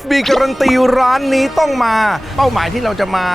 FB การันตีร้านนี้ต้องมา เป้าหมายที่เราจะมา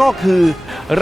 ก็คือ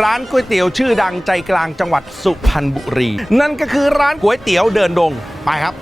ร้านก๋วยเตี๋ยวชื่อดังใจกลางจังหวัดสุพรรณบุรี นั่นก็คือร้านก๋วยเตี๋ยวเดินดง ไปครับ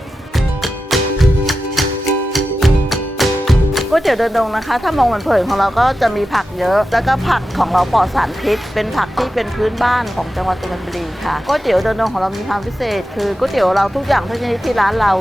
ก๋วยเตี๋ยวเดินดงนะคะ ถ้ามองมันเผินของเราก็จะมีผักเยอะ แล้วก็ผักของเราปลอดสารพิษ เป็นผักที่เป็นพื้นบ้านของจังหวัดสุพรรณบุรีค่ะก๋วยเตี๋ยวเดินดงของเรามีความพิเศษ คือก๋วยเตี๋ยวเราทุกอย่างทุกชนิดที่ร้านเรา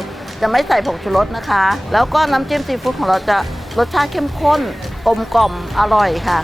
จะไม่ใส่ผงชูรสนะคะ แล้วก็น้ำจิ้มซีฟู้ดของเราจะ รสชาติเข้มข้นกลมกล่อมอร่อยค่ะ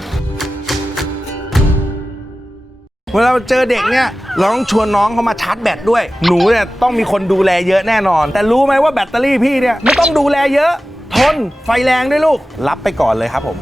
เวลาเจอเด็กเนี่ยเราต้องชวนน้องเขามาชาร์จแบตด้วย หนูเนี่ยต้องมีคนดูแลเยอะแน่นอน แต่รู้ไหมว่าแบตเตอรี่พี่เนี่ยไม่ต้องดูแลเยอะ ทนไฟแรงด้วยลูก รับไปก่อนเลยครับผม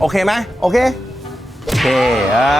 โอเคไหมโอเค โอเคอ่า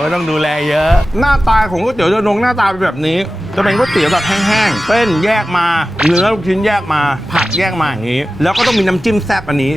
ไม่ต้องดูแลเยอะ หน้าตาของก๋วยเตี๋ยวเรือนงหน้าตาเป็นแบบนี้ จะเป็นก๋วยเตี๋ยวแบบแห้งๆเส้นแยกมาเนื้อลูกชิ้นแยกมา ผักแยกมาอย่างนี้ แล้วก็ต้องมีน้ำจิ้มแซ่บอันนี้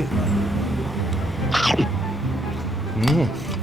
อืม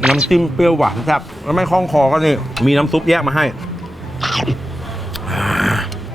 น้ำจิ้มเปรี้ยวหวานแซ่บแล้วไม่คล่องคอก็นี่มีน้ำซุปแยกมาให้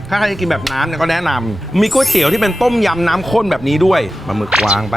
ถ้าใครจะกินแบบน้ำเนี่ยก็แนะนำมีก๋วยเตี๋ยวที่เป็นต้มยำน้ำข้นแบบนี้ด้วยปลาหมึกวางไป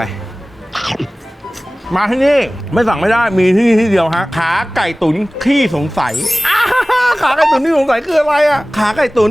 มาที่นี่ไม่สั่งไม่ได้มีที่นี่ที่เดียวฮะขาไก่ตุ๋นขี้สงสัยอ้าขาไก่ตุ๋นที่สงสัยคืออะไรอะขาไก่ตุ๋น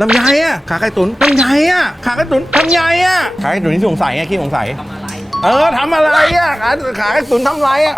ทำไงอะขาไก่ตุ๋นทำไงอะขาไก่ตุ๋นทำไงอะขาไก่ตุ๋นที่สงสัยไงขี้สงสัยทำอะไรเออทำอะไรอะขาขาไก่ตุ๋นทำอะไรอะ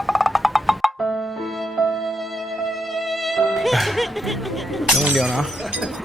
น้องเดียวเนาะ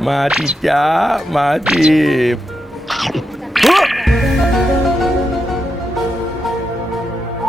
มาจีจ้ามาจีบ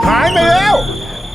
หายไปแล้ว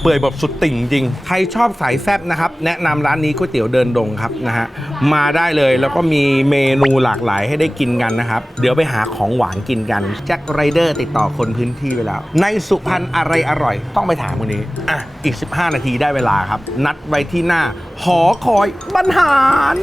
เปื่อยแบบสุดติ่งจริง ใครชอบสายแซ่บนะครับ แนะนำร้านนี้ก๋วยเตี๋ยวเดินดงครับนะฮะ มาได้เลยแล้วก็มีเมนูหลากหลายให้ได้กินกันนะครับ เดี๋ยวไปหาของหวานกินกันแจ็คไรเดอร์ติดต่อคนพื้นที่ไปแล้ว ในสุพรรณอะไรอร่อย ต้องไปถามคนนี้ อะ อีก 15 นาทีได้เวลาครับ นัดไว้ที่หน้า หอคอยบรรหาร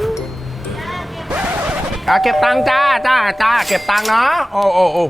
อะเก็บตังค์จ้าจ้าจ้าเก็บตังค์เนาะโอ้โอ้โอ้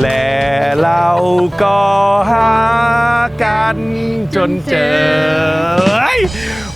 และเราก็หากันจนเจอเฮ้ย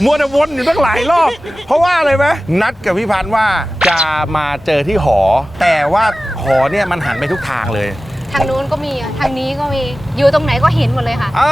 มัวแต่วนอยู่ตั้งหลายรอบ เพราะว่าอะไรไหมนัดกับพี่พันธ์ว่าจะมาเจอที่หอ แต่ว่าหอเนี่ยมันหันไปทุกทางเลย ทางนู้นก็มีอะทางนี้ก็มีอยู่ตรงไหนก็เห็นหมดเลยค่ะ เอ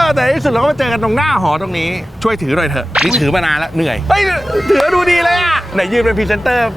อแต่ในที่สุดเราก็มาเจอกันตรงหน้าหอตรงนี้ ช่วยถือหน่อยเถอะนี่ถือมานานแล้วเหนื่อยเฮ้ยถือดูดีเลยอะไหนยืนเป็นพรีเซนเตอร์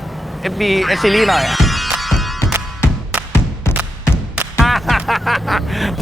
FB S Series หน่อย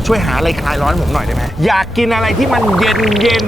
ช่วยหาอะไรคลายร้อนผมหน่อยได้ไหมอยากกินอะไรที่มันเย็นเย็น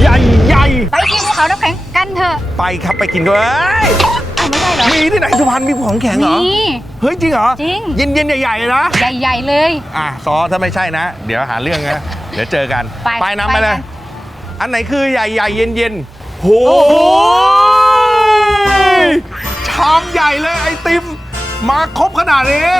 ใหญ่ใหญ่ไปกินภูเขาน้ำแข็งกันเถอะๆไปครับไปกินด้วยเอ้ยอ้าวไม่ใช่เหรอมีที่ไหนสุพรรณมีของแข็งเหรอมีเฮ้ยจริงเหรอจริงเย็นเย็นๆใหญ่ๆเลยนะใหญ่ๆเลยอะซอถ้าไม่ใช่นะ เดี๋ยวหาเรื่องนะเดี๋ยวเจอกันไปนำไปไปเลกัยนอันไหนคือใหญ่ใหญ่ๆเย็นเย็นๆโหโอ้โหชามใหญ่เลยไอติมมาครบขนาดนี้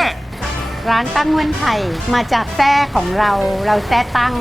ร้านตั้งเว้นไถ่มาจากแท้ของเรา เราแท้ตั้ง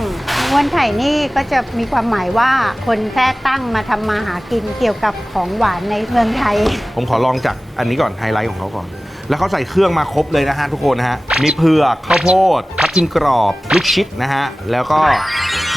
เว้นไถ่นี่ก็จะมีความหมายว่าคนแท้ตั้งมาทำมาหากินเกี่ยวกับของหวานในเมืองไทย ผมขอลองจากอันนี้ก่อนไฮไลท์ของเขาก่อน แล้วเขาใส่เครื่องมาครบเลยนะฮะทุกคนนะฮะมีเผือกข้าวโพดทับทิมกรอบลูกชิดนะฮะแล้วก็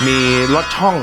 มีรสช่อง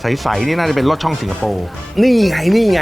ใสๆนี่น่าจะเป็นรสช่องสิงคโปร์นี่ไงนี่ไง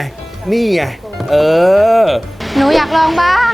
นี่ไงเออ หนูอยากลองบ้าง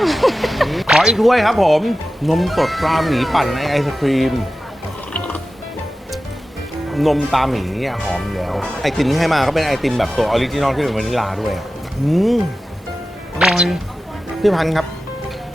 ขออีกถ้วยครับผม นมสดตราหมีปั่นในไอศครีม นมตาหมีเนี่ยหอมอยู่แล้ว ไอติมที่ให้มาก็เป็นไอติมแบบตัวออริจินอลที่เป็นวานิลลาด้วยอะอืมอร่อยพี่พันธ์ครับ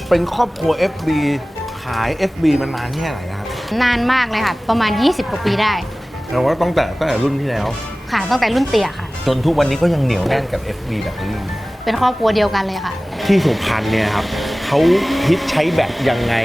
เป็นครอบครัว FB ขาย FB มานานแค่ไหนนะครับนานมากเลยค่ะ ประมาณ 20กว่าปีได้เราว่าตั้งแต่ตั้งแต่รุ่นที่แล้ว ค่ะ ตั้งแต่รุ่นเตี่ยค่ะ จนทุกวันนี้ก็ยังเหนียวแน่นกับ FB แบบนี้อยู่เป็นครอบครัวเดียวกันเลยค่ะ ที่สุพรรณเนี่ยครับเขาฮิตใช้แบตยังไง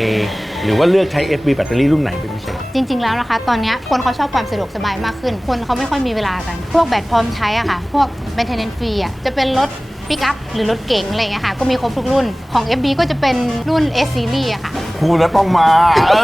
หรือว่าเลือกใช้ FB แบตเตอรี่รุ่นไหนเป็นพิเศษ จริง ๆ แล้วนะคะ ตอนเนี้ยคนเขาชอบความสะดวกสบายมากขึ้น คนเขาไม่ค่อยมีเวลากัน พวกแบตพร้อมใช้อะค่ะ พวก maintenance free อะจะเป็นรถปิกอัพหรือรถเก๋งอะไรอย่างเงี้ยค่ะ ก็มีครบทุกรุ่น ของ FB ก็จะเป็นรุ่น S series อะค่ะพูดแล้วต้องมา เอ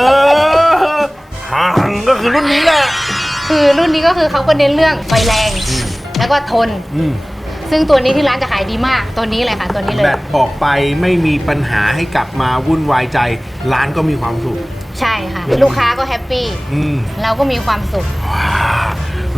อห่างก็คือรุ่นนี้แหละ คือรุ่นนี้ก็คือเขาก็เน้นเรื่องไฟแรง แล้วก็ทน อืมซึ่งตัวนี้ที่ร้านจะขายดีมาก ตัวนี้เลยค่ะ ตัวนี้เลย แบตออกไปไม่มีปัญหาให้กลับมาวุ่นวายใจ ร้านก็มีความสุข ใช่ค่ะ ลูกค้าก็แฮปปี้ อืมเราก็มีความสุข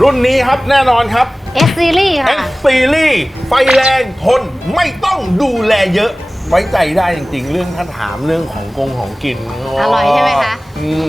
รุ่นนี้ครับแน่นอนครับ S series ค่ะ X Series ไฟแรงทนไม่ต้องดูแลเยอะ ไว้ใจได้จริงๆ เรื่องถ้าถามเรื่องของกงของกินอร่อยใช่ไหมคะ อืม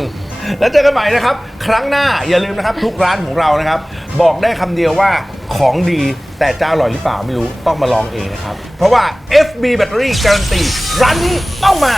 แล้วเจอกันใหม่นะครับ ครั้งหน้าอย่าลืมนะครับ ทุกร้านของเรานะครับ บอกได้คำเดียวว่าของดีแต่จะอร่อยหรือเปล่าไม่รู้ต้องมาลองเองนะครับ เพราะว่า FB แบตเตอรี่การันตีร้านนี้ต้องมา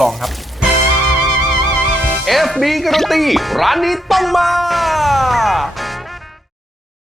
ลองครับ FB การันตีร้านนี้ต้องมา